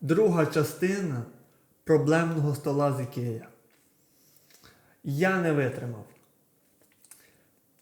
Друга частина проблемного стола з Ікея. Я не витримав.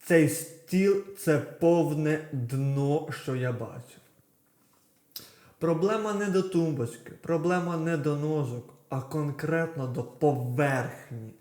Цей стіл це повне дно, що я бачив. Проблема не до тумбочки, проблема не до ножок, а конкретно до поверхні.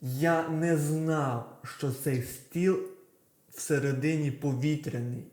Я не знав, що цей стіл всередині повітряний.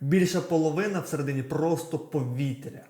Більша половина всередині просто повітря.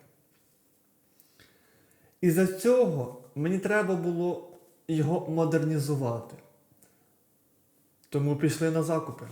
І за цього мені треба було його модернізувати. Тому пішли на закупи.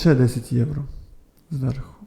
Ще 10 євро зверху.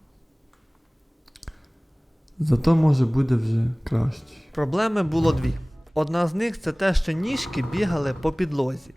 Зато може буде вже краще. Проблеми було дві. Одна з них це те, що ніжки бігали по підлозі.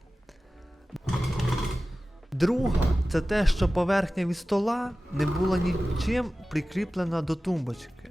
Друга це те, що поверхня від стола не була нічим прикріплена до тумбочки.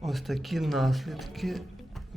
Ось такі наслідки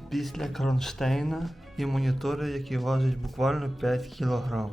після кронштейна і монітора, який важить буквально 5 кг.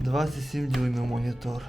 27 дюймів монітор.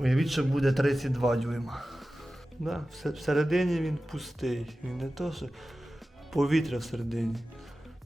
Уявіть, що буде 32 дюйма. Да, все- всередині він пустий. Він не то, що повітря всередині.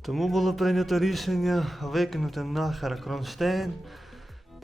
Тому було прийнято рішення викинути нахер кронштейн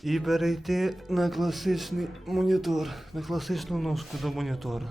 і перейти на класичний монітор, на класичну ножку до монітора.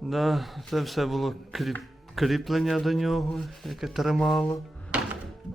Да, це все було кріп... кріплення до нього, яке тримало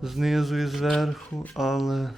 знизу і зверху, але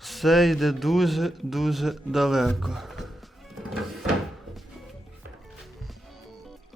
все йде дуже-дуже далеко.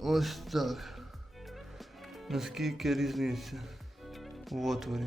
Ось так. Наскільки різниця в отворі.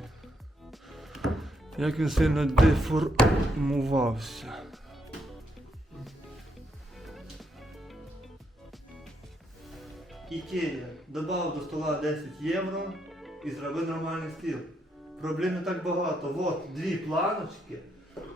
Як він сильно деформувався. Ікея додав до стола 10 євро і зробив нормальний стіл. Проблем не так багато. От дві планочки,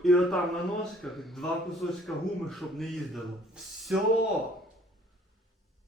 і отам на ножках два кусочка гуми, щоб не їздило. Все.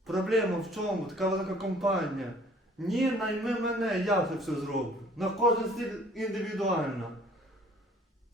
Проблема в чому? Така велика компанія. Ні, найми мене, я це все зроблю. На кожен стіль індивідуально.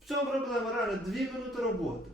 В чому проблема? Реально, дві минути роботи.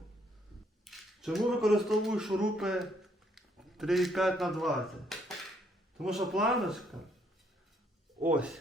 Чому використовую шурупи 3,5 на 20? Тому що планочка ось.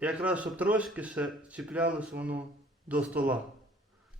Якраз щоб трошки ще чіплялось воно до стола.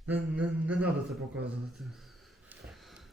Не, не, не треба це показувати.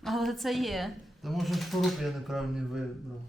Але це є. Тому що шуруп я неправильно вибрав.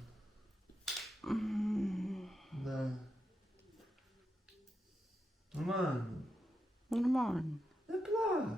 Да. Нормально. Нормально. Не плач.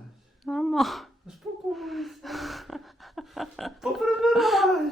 Нормально. Успокойся. Поприбирай.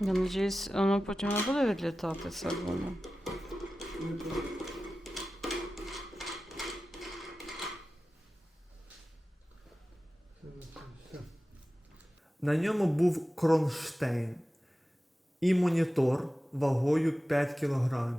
Я надіюсь, воно потім не буде відлітати це воно. На ньому був кронштейн і монітор вагою 5 кг.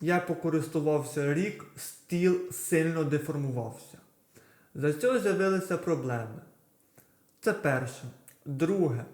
Я покористувався рік, стіл сильно деформувався. За цього з'явилися проблеми. Це перше. Друге.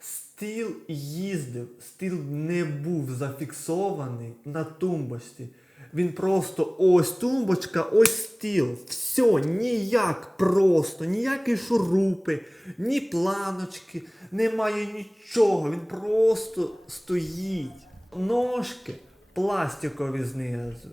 Стіл їздив, стіл не був зафіксований на тумбочці. Він просто ось тумбочка, ось стіл. Все, ніяк просто, ніякі шурупи, ні планочки, немає нічого. Він просто стоїть. Ножки пластикові знизу.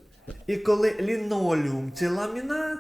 І коли лінолеум чи ламінат,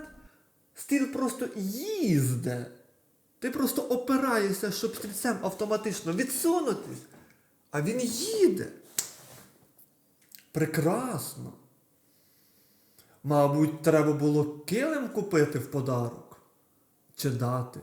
стіл просто їзде. Ти просто опираєшся, щоб стрільцем автоматично відсунутись, а він їде. Прекрасно. Мабуть, треба було килим купити в подарок чи дати.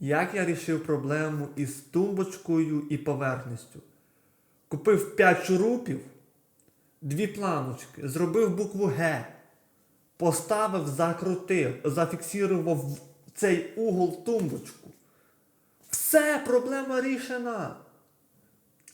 Як я рішив проблему із тумбочкою і поверхністю? Купив 5 шурупів, дві планочки, зробив букву Г, поставив, закрутив, зафіксував цей угол тумбочку. Все, проблема рішена.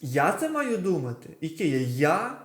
Я це маю думати? Ікея, я?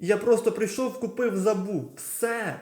Я просто прийшов, купив, забув. Все.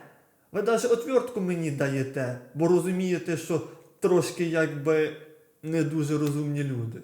Ви навіть отвертку мені даєте, бо розумієте, що трошки якби не дуже розумні люди.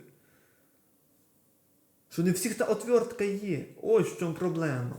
Що не всіх та отвертка є. Ось в чому проблема.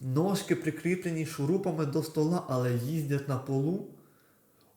Ножки прикріплені шурупами до стола, але їздять на полу.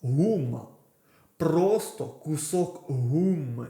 Гума. Просто кусок гуми.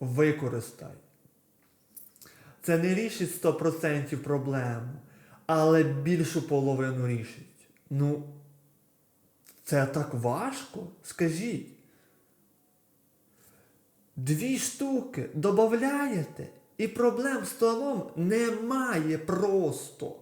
Використай. Це не рішить 100% проблему, але більшу половину рішить. Ну, це так важко? Скажіть. Дві штуки додаєте, і проблем з столом немає просто.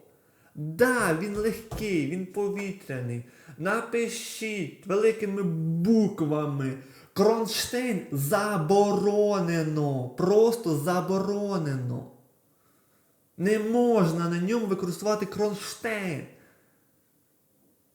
Да, він легкий, він повітряний. Напишіть великими буквами. Кронштейн заборонено. Просто заборонено. Не можна на ньому використовувати кронштейн.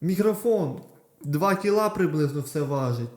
Мікрофон 2 кіла приблизно все важить.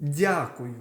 Дякую.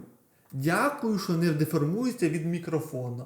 Дякую, що не деформується від мікрофона.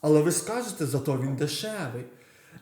Але ви скажете, зато він дешевий.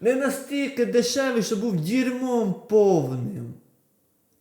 Не настільки дешевий, що був дерьмом повним.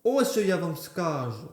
Ось що я вам скажу.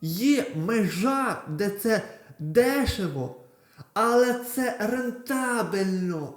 Є межа, де це дешево, але це рентабельно.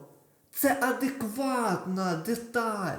Це адекватна деталь.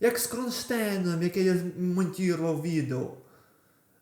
Як з кронштейном, який я монтував відео.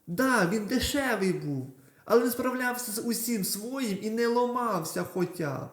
Да, він дешевий був, але він справлявся з усім своїм і не ломався хоча б.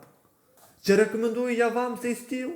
Чи рекомендую я вам цей стіл?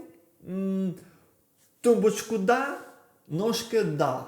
Тумбочку да, ножки да.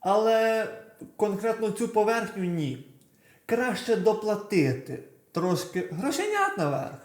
Але конкретно цю поверхню ні. Краще доплатити трошки грошенят наверх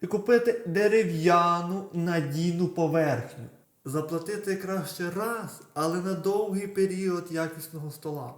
і купити дерев'яну надійну поверхню. Заплатити краще раз, але на довгий період якісного стола.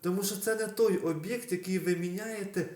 Тому що це не той об'єкт, який ви міняєте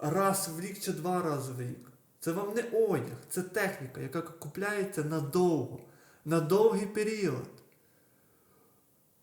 раз в рік чи два рази в рік. Це вам не одяг, це техніка, яка купляється надовго, на довгий період.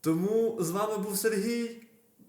Тому з вами був Сергій.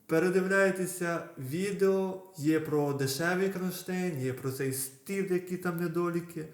Передивляйтеся відео, є про дешевий кронштейн, є про цей стіл, які там недоліки.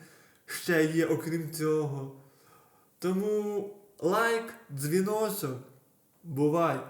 Ще є окрім цього. Тому лайк, дзвіночок. Бувай!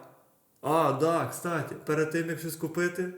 А, да, кстати, перед тим як щось купити,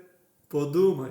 подумай.